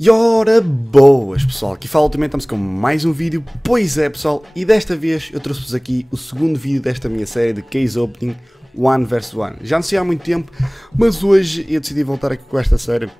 E ora boas pessoal, aqui fala ultimamente estamos com mais um vídeo, pois é pessoal, e desta vez eu trouxe-vos aqui o segundo vídeo desta minha série de Case Opening One vs One. Já não sei há muito tempo, mas hoje eu decidi voltar aqui com esta série,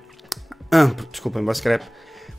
ah, desculpem, voice crack,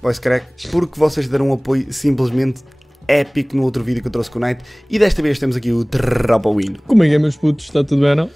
voice crack, porque vocês deram um apoio simplesmente épico no outro vídeo que eu trouxe com o Night, e desta vez temos aqui o Win. Como é que é meus putos, está tudo bem não?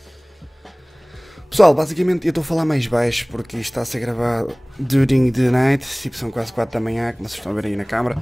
Pessoal, basicamente eu estou a falar mais baixo porque isto está a ser gravado during the night, tipo são quase 4 da manhã, como vocês estão a ver aí na câmara.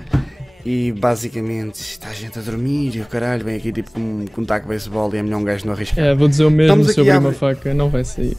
E basicamente está a gente a dormir e o caralho vem aqui tipo com, com um taco de beisebol e é melhor um gajo não arriscar. É, vou dizer o mesmo sobre a... uma faca, não vai sair.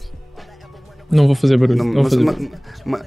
Não vou fazer barulho. Não, não fazer barulho. Ma, ma,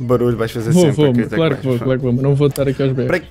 barulho vais fazer vou, sempre. Vou, vou, claro que vou, claro que vou, mas não vou estar aqui aos berros.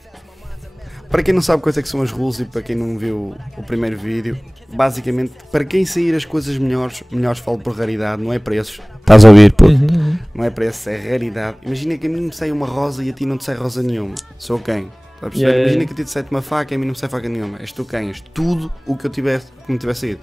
Para quem não sabe quais é que são as rules e para quem não viu o primeiro vídeo, basicamente, para quem sair as coisas melhores, melhores falo por raridade, não é preços. Estás a ouvir, puto? Uhum, uhum. Não é preços, é raridade. Imagina que a mim me sai uma rosa e a ti não te sai rosa nenhuma. Sou quem? Yeah. Imagina que a ti te sai uma faca e a mim não me sai faca nenhuma. És tu quem? És tudo o que eu tivesse, que me tivesse saído.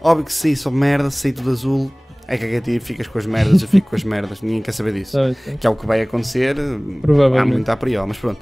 Óbvio que se sair só merda, se sair tudo azul, é que a ti ficas com as merdas, eu fico com as merdas, ninguém quer saber disso. que é o que vai acontecer, há muito a priori, mas pronto.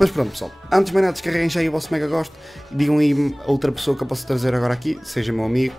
Mas pronto, pessoal, antes de mais nada, descarreguem já aí o vosso mega gosto digam aí outra pessoa que eu posso trazer agora aqui, seja meu amigo.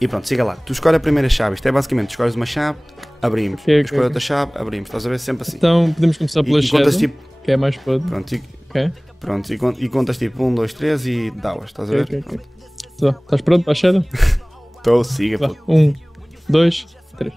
E pronto, siga lá. Tu escolhe a primeira chave. Isto é basicamente, escolhes uma chave, abrimos. Okay, okay, outra chave, abrimos. Estás a ver? Sempre assim. Então podemos começar pela e, chave, tipo, que é mais podre. Pronto, e, okay. pronto e, e, contas tipo 1, 2, 3 e dauas. Estás a ver? Okay, okay. Estás pronto para a Shadow? Estou, siga. 1, 2, 3.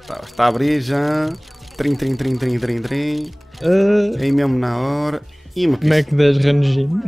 Está a abrir já. Trim, trim, trim, trim, trim, trim. Uh, aí mesmo na hora. E uma Mac 10 Renegine.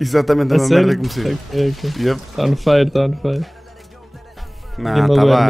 Exatamente a, mesma merda que comecei. Okay, okay. Yep. Tá on fire, tá on fire. Não, tá lá.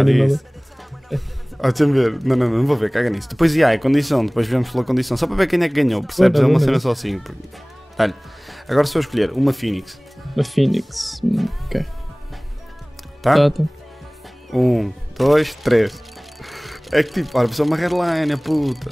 Oh, deixa-me ver. Não, não, não vou ver, caga nisso. Depois IA é condição, depois vemos pela condição. Só para ver quem é que ganhou, percebes? é uma cena só assim. Olha, agora se eu escolher uma Phoenix. Uma Phoenix, hum, ok. Tá? Tá, tá. Um, dois, três. É que tipo, olha, passou uma redline, a puta.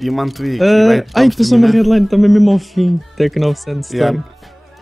E Antwig. Uh, ai, passou uma redline também mesmo ao fim. Tech 900 yeah.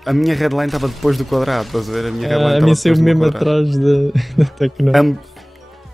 A minha redline estava depois do quadrado, estás a ver? A minha headline uh, A minha saiu mesmo atrás da, da Tecno. Amp,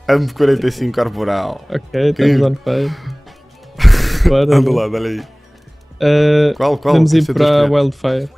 Amp 45 corporal. Ok, estamos on fire. Anda lá, dá aí. Uh, qual, qual? Vamos ir para Wildfire.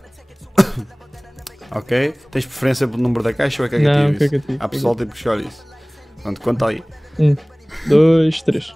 ok. Tens preferência pelo número da caixa ou é cagativo? Não, cagativo. Há pessoal tipo que escolhe isso. Pronto, conta aí. Hum dois, três.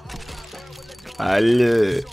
Olha.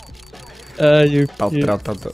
Ai, o tal, tal, tal, tal.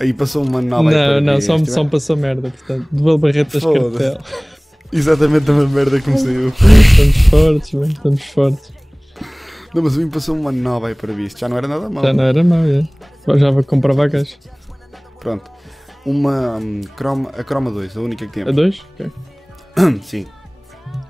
Aí passou uma nova Não, não, só, só me passou merda, portanto. Duel Barretas Cartel. Exatamente a mesma merda que me saiu. Estamos fortes, bem, estamos fortes. Não, mas a mim passou uma nova aí para visto. Já não era nada mal. Já não era mal, é. Já vou comprar vagas. Pronto. Uma um, croma, a Chroma 2, a única que temos. A 2? Ok. Sim.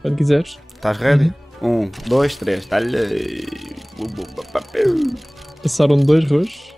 Quando quiseres. Estás ready? Uhum. Um, dois, três. Dale. Passaram dois roxos.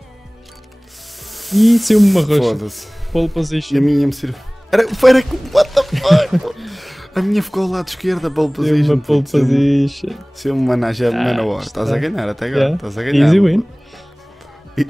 E saiu-me uma roxa. Foda-se. Pole position. E a minha me serviu. Era, era. What the fuck? a minha ficou ao lado esquerdo, a pole position. Uma pole position. Saiu-me uma naja ah, Manowar. Estás a ganhar até agora. Yeah. Estás a ganhar. Easy win.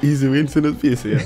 Easy win sendo difícil. Yeah.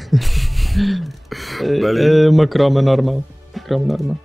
uh, uma croma normal. Uma croma normal.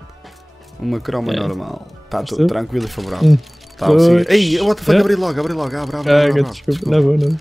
Uma croma yeah. normal. Está tudo tranquilo e favorável. Hum. Tá, sim. Ei, what the fuck, é? abri logo, abri logo, abre, abre, abre, abre, desculpa, não vou, não.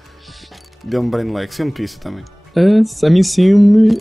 Deu-me brain lag, sempre isso também. Uh, a mim sim,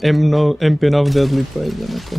MP9 Deadly Poison, ok.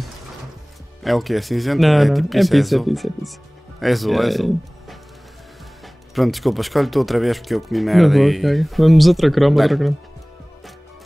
É o que? É cinzento? Não, é não, tipo é, pizza, é pizza, é pizza. É azul, é, é azul. Pronto, desculpa, escolhe-te outra vez porque eu comi merda vou, e... Okay. Vamos outra croma, outra croma.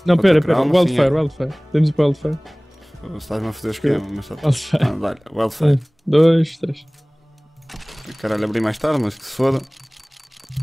Não, pera, pera, Wildfire, Wildfire. Temos ir para Wildfire. Estás-me a fazer esquema, mas está... Wildfire. Ah, vai, Wildfire. Um, dois, três. Caralho, abri mais tarde, mas que se foda.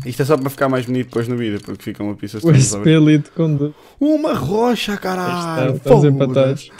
Isto é só para ficar mais bonito depois no vídeo, porque fica uma pista O espelito com Uma rocha, caralho! Está, estamos empatados.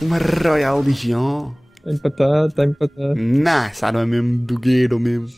Uma Royal Legion. Está empatado, está empatado. Não, essa arma é mesmo do mesmo.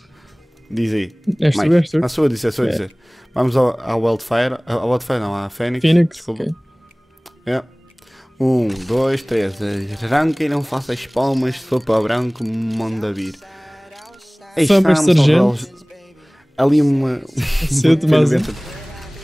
Diz aí. És tu, és tu. A sua dizer, a sua é. dizer. Vamos ao, ao Wildfire. Ao Wildfire não, à Fênix. Phoenix, desculpa. Okay. É. Um, dois, três. Arranca e não faça as palmas. O branco, manda vir. Fama Sargento. Ali uma. Seu Tomás.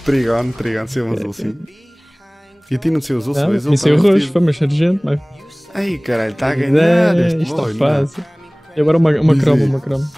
Trigone, Trigone, seu azul, sim. E a ti não seu azul, seu azul. E seu roxo, Fama Sargento, mas. Ai caralho, está a ganhar. É, isto está fácil. E agora uma, uma croma, uma croma.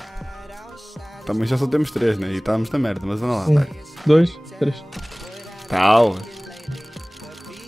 Também já só temos três, né? E estávamos na merda, mas vamos lá. Um, dois, três. Tal.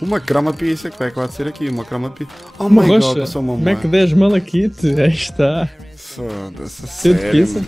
Uma croma pizza, que vai acabar de ser aqui, uma croma pizza. Oh uma my roxa. god, passou uma Mac 10 Malakite, aí está. Foda-se, sério. pizza?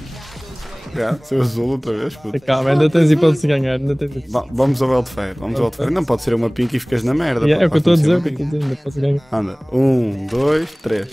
Yeah, seu azul outra vez, puto. Calma, ainda tens hipótese de ganhar, ainda tens Vamos ao welfare, vamos ao welfare. Não pode ser uma pink e ficas na merda. Yeah, é o que eu estou a dizer, ainda posso ganhar. Anda, um, dois, três.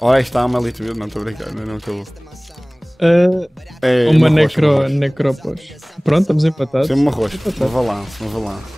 Olha, está a Malito, não estou brincando, ainda não acabou. Uh, é, uma, uma necro, necropos. Pronto, estamos empatados. Tem uma roxa, uma valance, uma valance.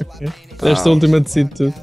Ok. Tá. Esta última decide tudo.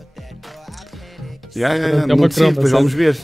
Yeah, yeah, é uma croma, depois vamos ver.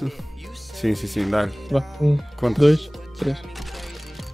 Sim, sim, sim, dá. Vá, um, Conta. dois, três.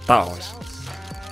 Talas.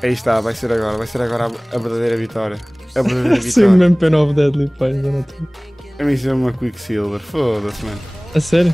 Aí está, vai ser agora, vai ser agora a, a verdadeira vitória. A verdadeira vitória. Sim, mesmo pen of Deadly, pai, ainda não tenho. A mim chama uma Quicksilver, foda-se, mano. A sério?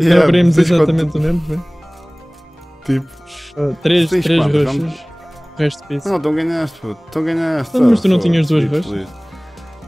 Yeah, abrimos exatamente quanto... o mesmo, velho. Tipo. Uh, três três roxas. Vamos... Resto de pizza. Não, então ganhaste, puto. Então ganhaste. Mas tu não tinhas duas roxas?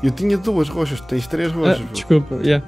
Eu tinha duas roxas, tens três roxas. Ah, desculpa, yeah.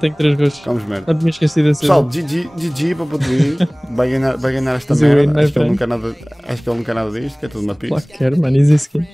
Tenho três roxas. Vamos merda. Não tinha esquecido essa. Pessoal, GG, GG para o Patrulhinho. Vai ganhar, vai ganhar esta merda. Acho que, ele nunca nada, acho que ele nunca nada disto, que é tudo uma pizza. Claro que quero, mano. Easy skin.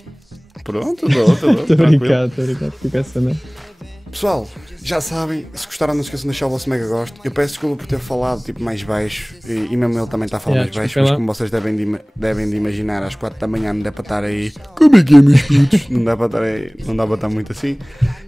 Pronto, dou, dou. Estou brincando, estou brincando. Fica essa merda. Pessoal, já sabem, se gostaram não se esqueçam de deixar o vosso mega gosto. Eu peço desculpa por ter falado tipo mais baixo e, e mesmo ele também está a falar yeah, mais baixo, mas como vocês devem de, devem de imaginar, às 4 da manhã não dá para estar aí. Como é que é, meus putos? não dá para estar aí, não dá para estar muito assim.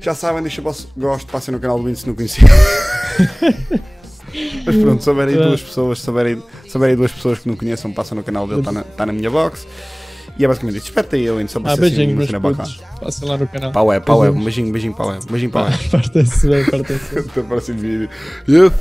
Já sabem, deixem o vosso gosto, passem no canal do Win se não conheciam. Mas pronto, se houver aí duas pessoas, se houver aí, se houver aí duas pessoas que não conheçam, passam no canal dele, está na, tá na minha box. E é basicamente isso. Espeta aí, Owen, só para ah, ser beijinho, assim, uma cena Passem lá no canal. Pá, ué, pá, ué. Um beijinho, beijinho, pá, ué. Um beijinho, pá, ué. Parte-se bem, parte-se bem. Até o próximo vídeo. Yes.